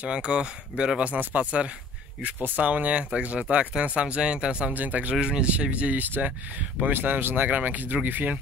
Siemanko, biorę was na spacer już po saunie, także tak, ten sam dzień, ten sam dzień, także już mnie dzisiaj widzieliście. Pomyślałem, że nagram jakiś drugi film.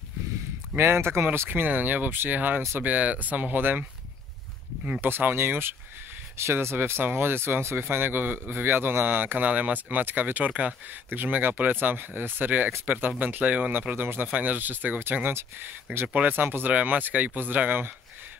Miałem taką rozkminę, no nie, bo przyjechałem sobie samochodem po saunie już. Siedzę sobie w samochodzie, słucham sobie fajnego wywiadu na kanale Mac- Maćka Wieczorka, także mega polecam e, serię eksperta w Bentleyu, naprawdę można fajne rzeczy z tego wyciągnąć. Także polecam, pozdrawiam Maćka i pozdrawiam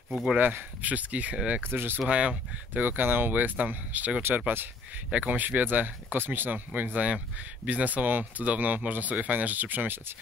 w ogóle wszystkich, e, którzy słuchają tego kanału, bo jest tam z czego czerpać jakąś wiedzę kosmiczną, moim zdaniem, biznesową, cudowną, można sobie fajne rzeczy przemyśleć.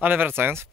Ale wracając,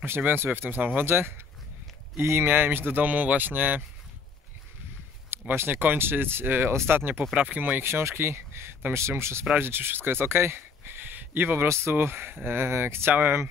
właśnie byłem sobie w tym samochodzie i miałem iść do domu właśnie właśnie kończyć e, ostatnie poprawki mojej książki. Tam jeszcze muszę sprawdzić, czy wszystko jest ok. I po prostu e, chciałem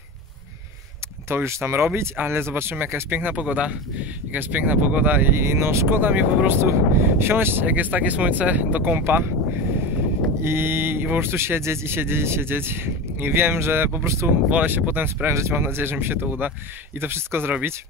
to już tam robić, ale zobaczymy jaka jest piękna pogoda. Jaka jest piękna pogoda i no szkoda mi po prostu siąść, jak jest takie słońce, do kąpa i, i po prostu siedzieć i siedzieć i siedzieć. I wiem, że po prostu wolę się potem sprężyć, mam nadzieję, że mi się to uda i to wszystko zrobić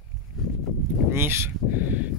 niż,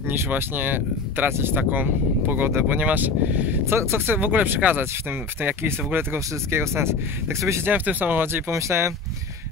niż właśnie tracić taką pogodę, bo nie masz. Co, co chcę w ogóle przekazać w tym, w tym jaki jest w ogóle tego wszystkiego sens? Tak sobie siedziałem w tym samochodzie i pomyślałem,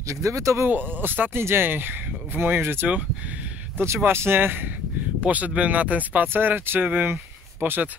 że gdyby to był ostatni dzień w moim życiu, to czy właśnie poszedłbym na ten spacer, czy bym poszedł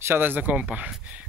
siadać do kąpa.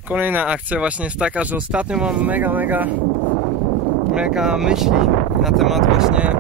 Kolejna akcja właśnie jest taka, że ostatnio mam mega, mega, mega myśli na temat właśnie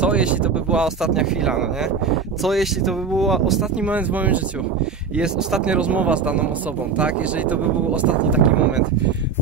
co jeśli to by była ostatnia chwila, no nie? Co jeśli to by był ostatni moment w moim życiu jest ostatnia rozmowa z daną osobą, tak? Jeżeli to by był ostatni taki moment,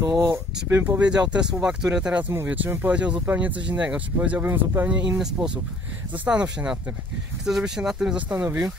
to czy bym powiedział te słowa, które teraz mówię, czy bym powiedział zupełnie coś innego, czy powiedziałbym zupełnie inny sposób. Zastanów się nad tym. Chcę, żebyś się nad tym zastanowił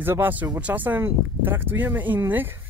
i zobaczył, bo czasem traktujemy innych,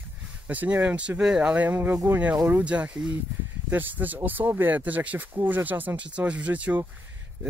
znaczy nie wiem czy wy, ale ja mówię ogólnie o ludziach i też, też o sobie, też jak się wkurzę czasem czy coś w życiu,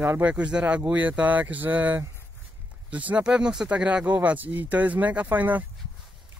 albo jakoś zareaguję tak, że, że czy na pewno chcę tak reagować i to jest mega fajna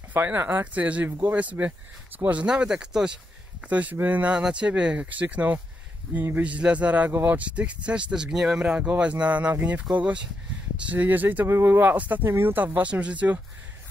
fajna akcja, jeżeli w głowie sobie skumasz, że nawet jak ktoś ktoś by na, na ciebie krzyknął i byś źle zareagował, czy ty chcesz też gniewem reagować na, na gniew kogoś? Czy jeżeli to by była ostatnia minuta w waszym życiu,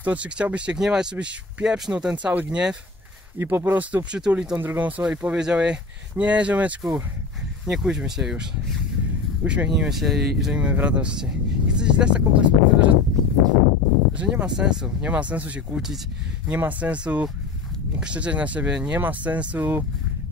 to czy chciałbyś się gniewać, czy byś pieprznął ten cały gniew i po prostu przytuli tą drugą osobę i powiedział jej nie ziomeczku, nie kłóćmy się już uśmiechnijmy się i żyjmy w radości. I chcę ci dać taką perspektywę, że, że nie ma sensu. Nie ma sensu się kłócić, nie ma sensu krzyczeć na siebie, nie ma sensu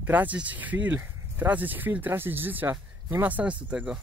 tracić chwil, tracić chwil, tracić życia. Nie ma sensu tego.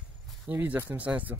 Nie widzę w tym sensu.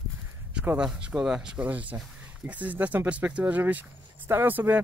Szkoda, szkoda, szkoda życia. I chcę ci dać tą perspektywę, żebyś stawiał sobie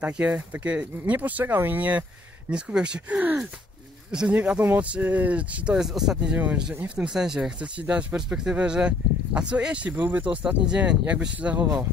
takie, takie, nie postrzegał i nie, nie skupiał się że nie wiadomo, czy, czy to jest ostatni dzień, że nie w tym sensie. Chcę Ci dać perspektywę, że a co jeśli byłby to ostatni dzień? Jakbyś się zachował?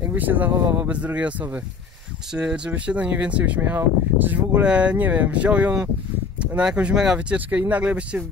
Jakbyś się zachował wobec drugiej osoby? Czy, byś się do niej więcej uśmiechał? Czyś w ogóle, nie wiem, wziął ją na jakąś mega wycieczkę i nagle byście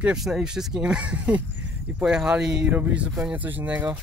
pieprznęli wszystkim i, pojechali i robili zupełnie coś innego?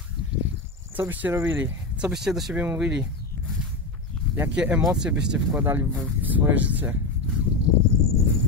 Co byście robili? Co byście do siebie mówili? Jakie emocje byście wkładali w, w swoje życie?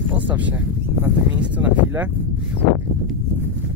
postaw się na tym miejscu na chwilę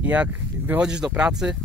i jak wychodzisz do pracy,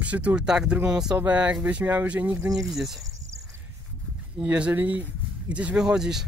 przytul tak drugą osobę, jakbyś miał już jej nigdy nie widzieć. I jeżeli gdzieś wychodzisz,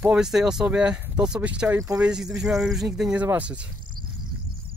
powiedz tej osobie to, co byś chciał jej powiedzieć, gdybyś miał już nigdy nie zobaczyć.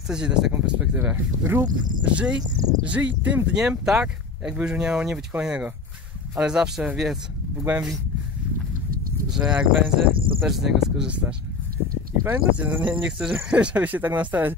Chcę Ci dać taką perspektywę. Rób, żyj, żyj tym dniem tak, jakby już miało nie być kolejnego. Ale zawsze wiedz w głębi, że jak będzie, to też z niego skorzystasz. I pamiętacie, no nie, nie chcę, żeby, żeby się tak nastawiać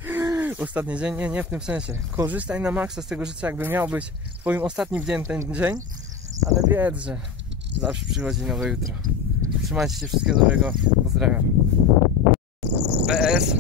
ostatni dzień, nie, nie w tym sensie. Korzystaj na maksa z tego życia, jakby miał być twoim ostatnim dniem ten dzień, ale wiedz, że zawsze przychodzi nowe jutro. Trzymajcie się, wszystkiego dobrego, pozdrawiam. PS,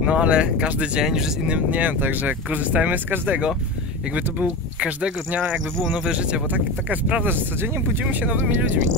no ale każdy dzień już jest innym dniem, także korzystajmy z każdego jakby to był każdego dnia, jakby było nowe życie, bo tak, taka jest prawda, że codziennie budzimy się nowymi ludźmi.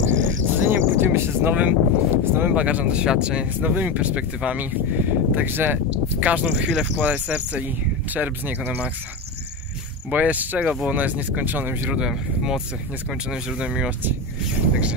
Codziennie budzimy się z nowym, z nowym bagażem doświadczeń, z nowymi perspektywami. Także w każdą chwilę wkładaj serce i czerp z niego na maksa. Bo jest z czego, bo ono jest nieskończonym źródłem mocy, nieskończonym źródłem miłości. Także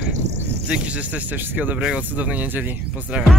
dzięki, że jesteście. Wszystkiego dobrego, cudownej niedzieli. Pozdrawiam.